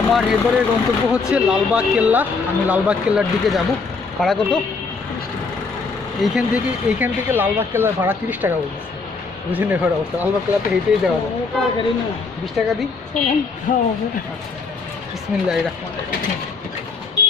আমার এবারের গন্তব্য হচ্ছে লালবাগ কেল্লা আমি লালবাগ কেল্লার দিকে যাব। ভাড়া কত? এইখান থেকে এইখান থেকে লালবাগ কেল্লার ভাড়া তিরিশ টাকা বলতেছে। বুঝেন এবার অবস্থা। লালবাগ কেল্লাতে হেঁটেই যাওয়া বিশ টাকা দিই?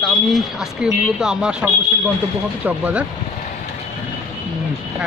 তা আমি আজকে মূলত আমার সর্বশেষ গন্তব্য হবে চকবাজার।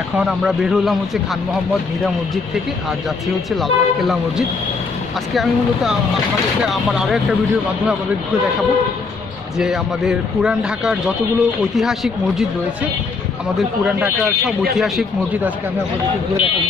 এখন আমরা বের হলাম হচ্ছে খান মোহাম্মদ মীরা মসজিদ থেকে, আর যাচ্ছি হচ্ছে লালবাগ কেল্লা মসজিদ। আজকে আমি মূলত আপনাদেরকে আমার আরও একটা ভিডিওর মাধ্যমে আপনাদের ঘুরে দেখাবো যে আমাদের পুরান ঢাকার যতগুলো ঐতিহাসিক মসজিদ রয়েছে, আমাদের পুরান ঢাকার সব ঐতিহাসিক মসজিদ আজকে আমি আপনাদেরকে ঘুরে দেখাবো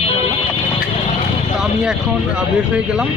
তো আমি এখন বের হয়ে গেলাম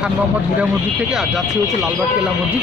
খান মোহাম্মদ মীরা মসজিদ থেকে, আর যাচ্ছি হচ্ছে লালবাগ কেলা মসজিদ।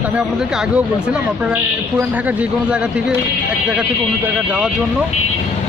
তো আমি আপনাদেরকে আগেও বলছিলাম, আপনারা পুরান ঢাকার যে কোনো জায়গা থেকে, এক জায়গা থেকে অন্য জায়গায় যাওয়ার জন্য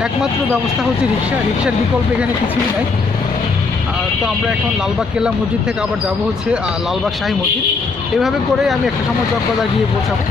একমাত্র ব্যবস্থা হচ্ছে রিক্সা। রিক্সার বিকল্প এখানে কিছুই নাই। তো আমরা এখন লালবাগ কেল্লা মসজিদ থেকে আবার যাব হচ্ছে লালবাগ শাহী মসজিদ। এভাবে করে আমি একটা সময় চকবাজার গিয়ে পৌঁছাবো।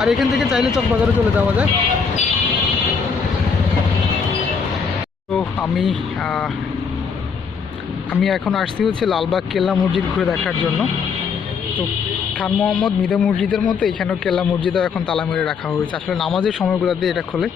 আর এখান থেকে চাইলে চকবাজারে চলে যাওয়া যায়। তো আমি আমি এখন আসছি হচ্ছে লালবাগ কেল্লা মসজিদ ঘুরে দেখার জন্য। তো খান মোহাম্মদ মিদা মসজিদের মতো এখানেও কেল্লা মসজিদও এখন তালা মেরে রাখা হয়েছে। আসলে নামাজের সময়গুলোতে এটা খোলে,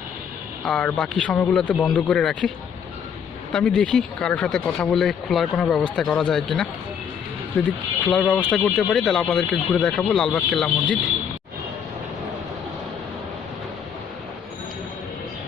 আর বাকি সময়গুলোতে বন্ধ করে রাখি। আমি দেখি কারোর সাথে কথা বলে খোলার কোনো ব্যবস্থা করা যায় কি না যদি খোলার ব্যবস্থা করতে পারি, তাহলে আপনাদেরকে ঘুরে দেখাবো লালবাগ কেল্লা মসজিদ।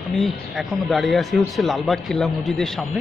আমি এখনও দাঁড়িয়ে আছি হচ্ছে লালবাগ কেল্লা মসজিদের সামনে।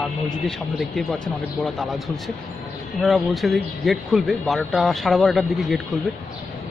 আর মসজিদের সামনে দেখতেই পাচ্ছেন অনেক বড় তালা ঝুলছে। ওনারা বলছে যে গেট খুলবে, বারোটা, সাড়ে বারোটার দিকে গেট খুলবে।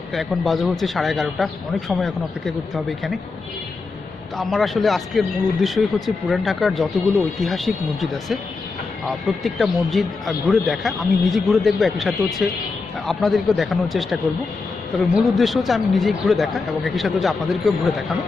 তো এখন বাজে হচ্ছে সাড়ে এগারোটা। অনেক সময় এখন অপেক্ষা করতে হবে এখানে। আমার আসলে আজকের মূল উদ্দেশ্যই হচ্ছে পুরান ঢাকার যতগুলো ঐতিহাসিক মসজিদ আছে প্রত্যেকটা মসজিদ ঘুরে দেখা। আমি নিজে ঘুরে দেখব, একই সাথে হচ্ছে আপনাদেরকেও দেখানোর চেষ্টা করব। তবে মূল উদ্দেশ্য হচ্ছে আমি নিজেই ঘুরে দেখা এবং একই সাথে হচ্ছে আপনাদেরকেও ঘুরে দেখানো।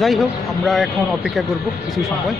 যাই হোক, আমরা এখন অপেক্ষা করব কিছু সময়।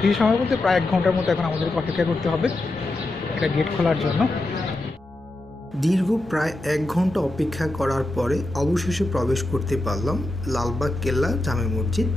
কিছু সময় বলতে প্রায় এক ঘণ্টার মতো এখন আমাদেরকে অপেক্ষা করতে হবে এটা গেট খোলার জন্য। দীর্ঘ প্রায় এক ঘণ্টা অপেক্ষা করার পরে অবশেষে প্রবেশ করতে পারলাম লালবাগ কেল্লা জামে মসজিদ।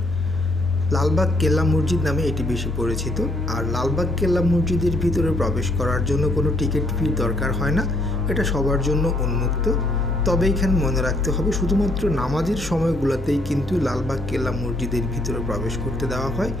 লালবাগ কেল্লা মসজিদ নামে এটি বেশি পরিচিত। আর লালবাগ কেল্লা মসজিদের ভিতরে প্রবেশ করার জন্য কোনো টিকিট ফি দরকার হয় না, এটা সবার জন্য উন্মুক্ত। তবে এখানে মনে রাখতে হবে, শুধুমাত্র নামাজের সময়গুলোতেই কিন্তু লালবাগ কেল্লা মসজিদের ভিতরে প্রবেশ করতে দেওয়া হয়।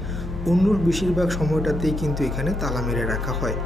অন্য বেশিরভাগ সময়টাতেই কিন্তু এখানে তালা মেরে রাখা হয়।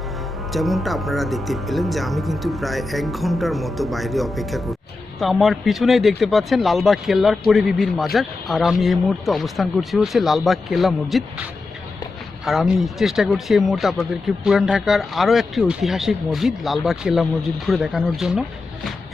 যেমনটা আপনারা দেখতে পেলেন যে আমি কিন্তু প্রায় এক ঘণ্টার মতো বাইরে অপেক্ষা করি তো আমার পিছনেই দেখতে পাচ্ছেন লালবাগ কেল্লার পরিবিবির মাজার। আর আমি এই মুহূর্তে অবস্থান করছি হচ্ছে লালবাগ কেল্লা মসজিদ। আর আমি চেষ্টা করছি এই মুহূর্তে আপনাদেরকে পুরান ঢাকার আরও একটি ঐতিহাসিক মসজিদ, লালবাগ কেল্লা মসজিদ ঘুরে দেখানোর জন্য।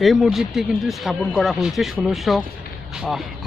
এই মসজিদটি কিন্তু স্থাপন করা হয়েছে ষোলোশো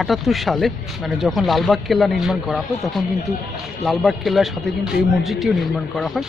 আটাত্তর সালে। মানে যখন লালবাগ কেল্লা নির্মাণ করা হয়, তখন কিন্তু লালবাগ কেল্লার সাথে কিন্তু এই মসজিদটিও নির্মাণ করা হয়।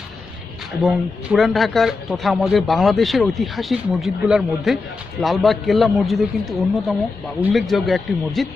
এবং পুরান ঢাকার তথা আমাদের বাংলাদেশের ঐতিহাসিক মসজিদগুলোর মধ্যে লালবাগ কেল্লা মসজিদও কিন্তু অন্যতম বা উল্লেখযোগ্য একটি মসজিদ।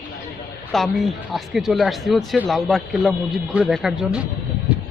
তা আমি আজকে চলে আসছি হচ্ছে লালবাগ কেল্লা মসজিদ ঘুরে দেখার জন্য।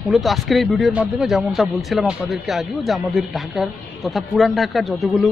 মূলত আজকের এই ভিডিওর মাধ্যমে যেমনটা বলছিলাম আপনাদেরকে আগেও যে আমাদের ঢাকার তথা পুরান ঢাকার যতগুলো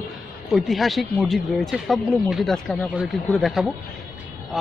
ঐতিহাসিক মসজিদ রয়েছে, সবগুলো মসজিদ আজকে আমি আপনাদেরকে ঘুরে দেখাবো।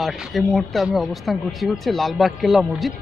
আর এই মুহূর্তে আমি অবস্থান করছি হচ্ছে লালবাগ কেল্লা মসজিদ।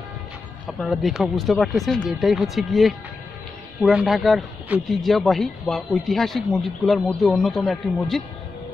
আপনারা দেখেও বুঝতে পারতেছেন যে এটাই হচ্ছে গিয়ে পুরান ঢাকার ঐতিহ্যবাহী বা ঐতিহাসিক মসজিদগুলোর মধ্যে অন্যতম একটি মসজিদ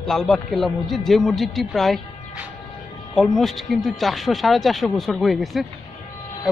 লালবাগ কেল্লা মসজিদ। যে মসজিদটি প্রায় অলমোস্ট কিন্তু চারশো, সাড়ে চারশো বছর হয়ে গেছে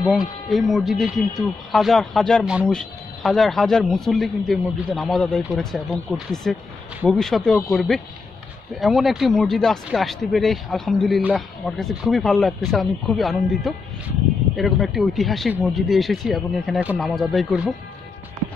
এবং এই মসজিদে কিন্তু হাজার হাজার মানুষ, হাজার হাজার মুসল্লি কিন্তু এই মসজিদে নামাজ আদায় করেছে এবং করতেছে, ভবিষ্যতেও করবে। এমন একটি মসজিদে আজকে আসতে পেরে আলহামদুলিল্লাহ আমার কাছে খুবই ভালো লাগতেছে, আমি খুবই আনন্দিত। এরকম একটি ঐতিহাসিক মসজিদে এসেছি এবং এখানে এখন নামাজ আদায় করব।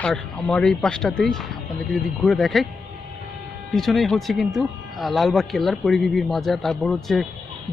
আর আমার এই পাশটাতেই আপনাদেরকে যদি ঘুরে দেখাই, পিছনেই হচ্ছে কিন্তু লালবাগ কেল্লার পরিবিবির মাজার তারপর হচ্ছে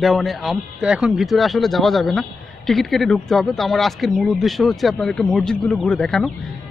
দেওয়ানে আম। তো এখন ভিতরে আসলে যাওয়া যাবে না, টিকিট কেটে ঢুকতে হবে। তো আমার আজকের মূল উদ্দেশ্য হচ্ছে আপনাদেরকে মসজিদগুলো ঘুরে দেখানো,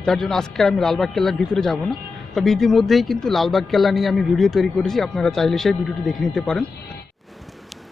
যার জন্য আজকে আমি লালবাগ কেল্লার ভিতরে যাব না। তবে ইতিমধ্যেই কিন্তু লালবাগ কেল্লা নিয়ে আমি ভিডিও তৈরি করেছি, আপনারা চাইলে সেই ভিডিওটি দেখে নিতে পারেন।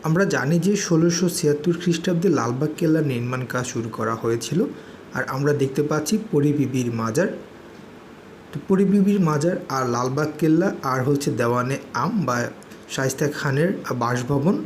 আমরা জানি যে ষোলোশো ছিয়াত্তর খ্রিস্টাব্দে লালবাগ কেল্লার নির্মাণ কাজ শুরু করা হয়েছিল, আর আমরা দেখতে পাচ্ছি পরিবিবির মাজার। পরিবিবির মাজার আর লালবাগ কেল্লা আর হচ্ছে দেওয়ানে আম বা শাইস্তা খানের বাসভবন।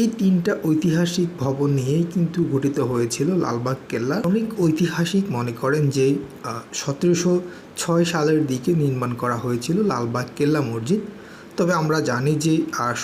এই তিনটা ঐতিহাসিক ভবন নিয়েই কিন্তু গঠিত হয়েছিল লালবাগ কেল্লা। অনেক ঐতিহাসিক মনে করেন যে সতেরোশো ছয় সালের দিকে নির্মাণ করা হয়েছিল লালবাগ কেল্লা মসজিদ। তবে আমরা জানি যে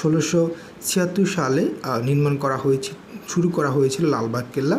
ষোলোশো ছিয়াত্তর সালে নির্মাণ করা হয়েছে, শুরু করা হয়েছিল লালবাগ কেল্লা।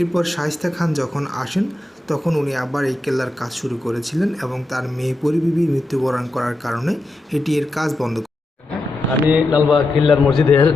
এরপর শায়েস্তা খান যখন আসেন, তখন উনি আবার এই কেল্লার কাজ শুরু করেছিলেন এবং তার মেয়ে পরিবিবির মৃত্যুবরণ করার কারণে এটি এর কাজ বন্ধ আমি লালবাগ কিল্লার মসজিদের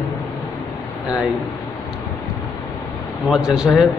মোয়াজ্জেন সাহেব।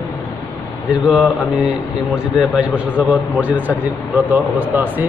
দীর্ঘ আমি এই মসজিদে বাইশ বছর যাবৎ মসজিদে চাকরিরত অবস্থা আছি।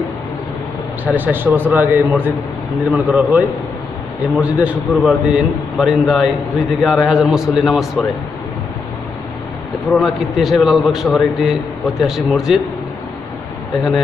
সাড়ে সাতশো বছর আগে এই মসজিদ নির্মাণ করা হয়। এই মসজিদে শুক্রবার দিন বারিন্দায় দুই থেকে আড়াই হাজার মুসল্লি নামাজ পড়ে। পুরোনো কীর্তি হিসেবে লালবাগ শহরে একটি ঐতিহাসিক মসজিদ। এখানে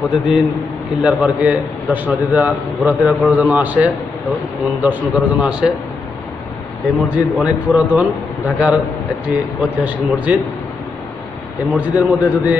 প্রতিদিন কিল্লার পার্কে দর্শনার্থীরা ঘোরাফেরা করার জন্য আসে এবং দর্শন করার জন্য আসে। এই মসজিদ অনেক পুরাতন, ঢাকার একটি ঐতিহাসিক মসজিদ। এই মসজিদের মধ্যে যদি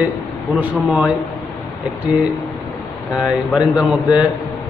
কোনো সময় একটি বারিন্দার মধ্যে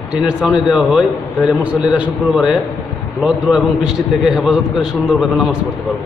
টিনের ছাউনি দেওয়া হয়, তাহলে মুসল্লিরা শুক্রবারে লদ্র এবং বৃষ্টি থেকে হেফাজত করে সুন্দরভাবে নামাজ পড়তে পারব।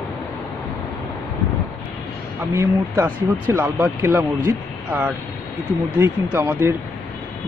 আমি এই মুহূর্তে আসি হচ্ছে লালবাগ কেল্লা মসজিদ, আর ইতিমধ্যেই কিন্তু আমাদের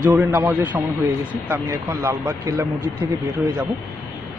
জোহরের নামাজের সময় হয়ে গেছে। তা আমি এখন লালবাগ কেল্লা মসজিদ থেকে বের হয়ে যাব।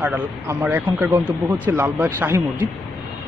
আর আমার এখনকার গন্তব্য হচ্ছে লালবাগ শাহী মসজিদ।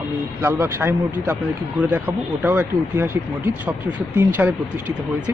আমি লালবাগ শাহী মসজিদ আপনাদেরকে ঘুরে দেখাবো। ওটাও একটি ঐতিহাসিক মসজিদ, সতেরোশো তিন সালে প্রতিষ্ঠিত হয়েছে।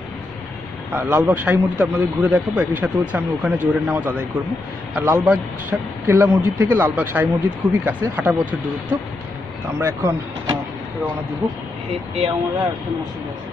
আর লালবাগ শাহী মসজিদ আপনাদের ঘুরে দেখাবো। একই সাথে হচ্ছে আমি ওখানে জোরের নামাজ আদায় করব। আর লালবাগ কেল্লা মসজিদ থেকে লালবাগ শাহী মসজিদ খুবই কাছে, হাঁটা বছর দূরত্ব। তো আমরা এখন রওনা দিব। এ আমরা একটা মসজিদ আছে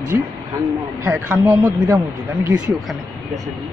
জি খান মোহাম্মদ হ্যাঁ খান মোহাম্মদ মিদা মসজিদ আমি গেছি ওখানে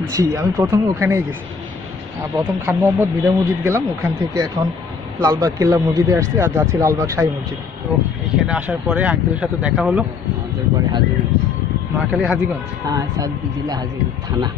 জি আমি প্রথম ওখানেই গেছি প্রথম খান মোহাম্মদ মিদা মসজিদ গেলাম ওখান থেকে এখন লালবাগ কেল্লা মসজিদে আসছি আর যাচ্ছি লালবাগ শাহী মসজিদ তো এখানে আসার পরে আঙ্কেলের সাথে দেখা হলো আমাদের বাড়ি হাজির নোয়াখালী হাজিগঞ্জ হ্যাঁ জেলা থানা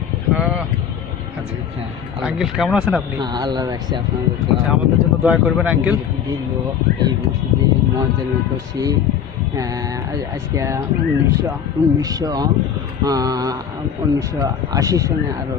আচ্ছা হ্যাঁ আঙ্কেল কেমন আছেন আপনি হ্যাঁ আল্লাহ রাখছে আপনাদের আচ্ছা আমাদের জন্য দয়া করবেন আঙ্কেল এই মসজিদে মহাজন করছি আহ, আজ- আজকে উনিশশো উনিশশো উনিশশো আশি সনে আরও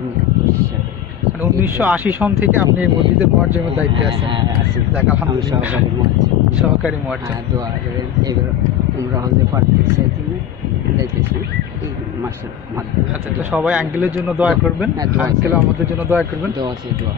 মানে উনিশশো আশি সন থেকে আপনি মসজিদের মহাজমের দায়িত্বে আছেন। হ্যাঁ আছি। আমি সহকারী মুয়াজ্জিন। সহকারী মুয়াজ্জিন। হ্যাঁ দোয়া করেন এবার তোমরা হজে পারতেছে তুমি আচ্ছা তো সবাই আঙ্কেলের জন্য দয়া করবেন? হ্যাঁ, আঙ্কেল আমাদের জন্য দোয়া করবেন? দোয়া আছে দোয়া।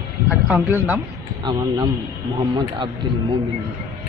আঙ্কেলের নাম? আমার নাম মোহাম্মদ আব্দুল মুমিন।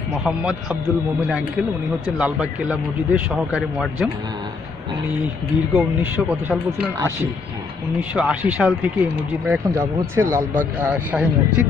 মোহাম্মদ আব্দুল মুমিন আঙ্কেল উনি হচ্ছেন লালবাগ কেল্লা মসজিদের সহকারী মুয়াজ্জম। হ্যাঁ, উনি দীর্ঘ উনিশশো কত সাল বলছিলেন? আশি হ্যাঁ। উনিশশো আশি সাল থেকে এই মসজিদ এখন যাব হচ্ছে লালবাগ শাহী মসজিদ।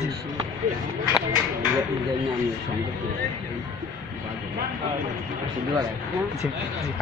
জি।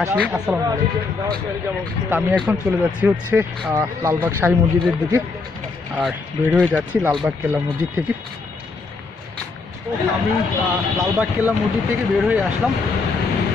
আসি, আসসালামু আমি এখন চলে যাচ্ছি হচ্ছে লালবাগ শাহী মসজিদের দিকে। আর বের হয়ে যাচ্ছি লালবাগ কেল্লা মসজিদ থেকে। আমি লালবাগ কেল্লা মসজিদ থেকে বের হয়ে আসলাম।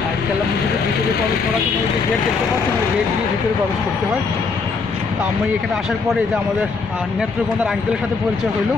আর কেল্লা মসজিদের ভিতরে প্রবেশ করার জন্য যে গেট দেখতে পাচ্ছেন ওই গেট দিয়ে ভিতরে প্রবেশ করতে হয়। তা আমি এখানে আসার পরে যে আমাদের নেত্রকোনার আঙ্কেলের সাথে পরিচয় হইল।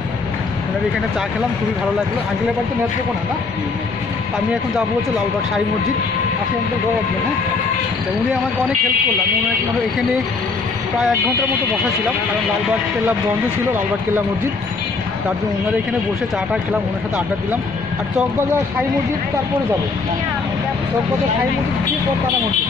ওনার এখানে চা খেলাম, খুবই ভালো লাগল। আঙ্কেলের বাড়িতে নেত্রকোনা না আমি এখন যাব হচ্ছে লালবাগ শাহী মসজিদ। আসলে আমাদের বড় আপনি হ্যাঁ? তো উনি আমাকে অনেক হেল্প করলাম মানে এখানে প্রায় এক ঘণ্টার মতো বসা ছিলাম কারণ লালবাগ কেল্লা বন্ধ ছিল, লালবাগ কেল্লা মসজিদ। তার জন্য ওনারা এখানে বসে চাটা খেলাম, ওনার সাথে আড্ডা দিলাম। আর চকবাজার সাই মসজিদ তারপরে যাব। চকবাজার সাই মসজিদ কি তারা মসজিদ?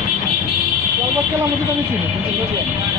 লালবাগ মসজিদ আমি চিনি কিন্তু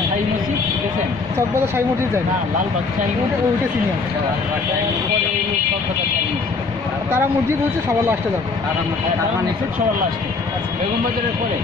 শাহী মসজিদ গেছেন চকবাজার শাহী মসজিদ যাই না লালবাগ ওইটা চিনি আমি। তারা মসজিদ হচ্ছে সবার লাস্টে যাব। বেগম বাজারের পরে?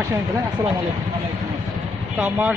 আসেন তাহলে। আসসালামু আলাইকুম। তো আমার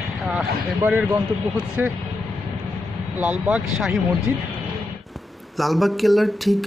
এবারের গন্তব্য হচ্ছে লালবাগ শাহী মসজিদ। লালবাগ কেল্লার ঠিক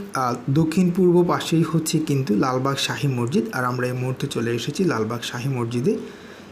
দক্ষিণ পূর্ব পাশেই হচ্ছে কিন্তু লালবাগ শাহী মসজিদ। আর আমরা এই মুহূর্তে চলে এসেছি লালবাগ শাহী মসজিদে।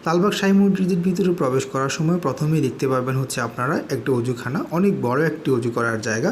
লালবাগ শাহী মসজিদের ভিতরে প্রবেশ করার সময় প্রথমেই দেখতে পাবেন হচ্ছে আপনারা একটা অজুখানা, অনেক বড় একটি অজু করার জায়গা।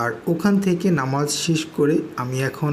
আর ওখান থেকে নামাজ শেষ করে আমি এখন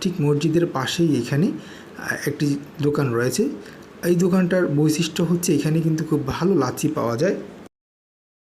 ঠিক মসজিদের পাশেই এখানে একটি দোকান রয়েছে। এই দোকানটার বৈশিষ্ট্য হচ্ছে এখানে কিন্তু খুব ভালো লাচি পাওয়া যায়।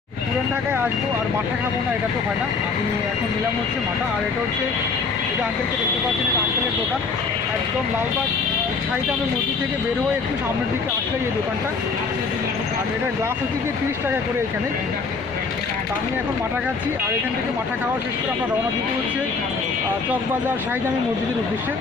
পুরান ঢাকায় আসব আর খাব না, এটা তো হয় না আমি এখন নিলাম হচ্ছে মাঠা আর এটা হচ্ছে, এটা আঙ্কেলকে দেখতে পাচ্ছেন, এটা আঙ্কেলের দোকান। একদম লালবাগ ছাইদামে মসজিদ থেকে বের হয়ে একটু সামনের দিকে আসলেই এই দোকানটা। আর এটা গ্লাস হচ্ছে গিয়ে তিরিশ টাকা করে এখানে। আমি এখন মাঠা খাচ্ছি, আর এখান থেকে মাঠা খাওয়া শেষ করে আমরা রওনা দিতে হচ্ছে চকবাজার শাহিজামি মসজিদের উদ্দেশ্যে।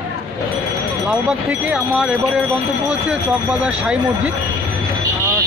লালবাগ থেকে আমার এবারের গন্তব্য হচ্ছে চকবাজার সাই মসজিদ। আর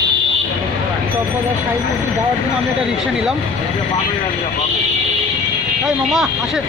চকবাজার সাই মসজিদ যাওয়ার জন্য আমি একটা রিক্সা নিলাম। তাই মামা, আসেন।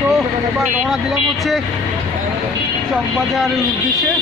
তো এবার রওনা দিলাম হচ্ছে চকবাজারের উদ্দেশ্যে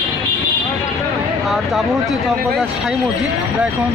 আর যাব হচ্ছে চকবাজার সাই মসজিদ আমরা এখন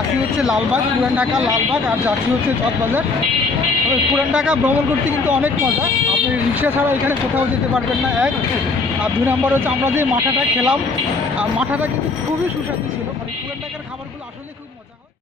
আসি হচ্ছে লালবাগ পুরান ঢাকা লালবাগ আর যাচ্ছি হচ্ছে চকবাজার পুরান ঢাকা ভ্রমণ করতে কিন্তু অনেক মজা আপনি রিক্সা ছাড়া এখানে কোথাও যেতে পারবেন না এক আর দুই নম্বর হচ্ছে আমরা যে মাঠাটা খেলাম, আর মাঠাটা কিন্তু খুবই সুস্বাদু ছিল। মানে পুরান ঢাকার খাবারগুলো আসলে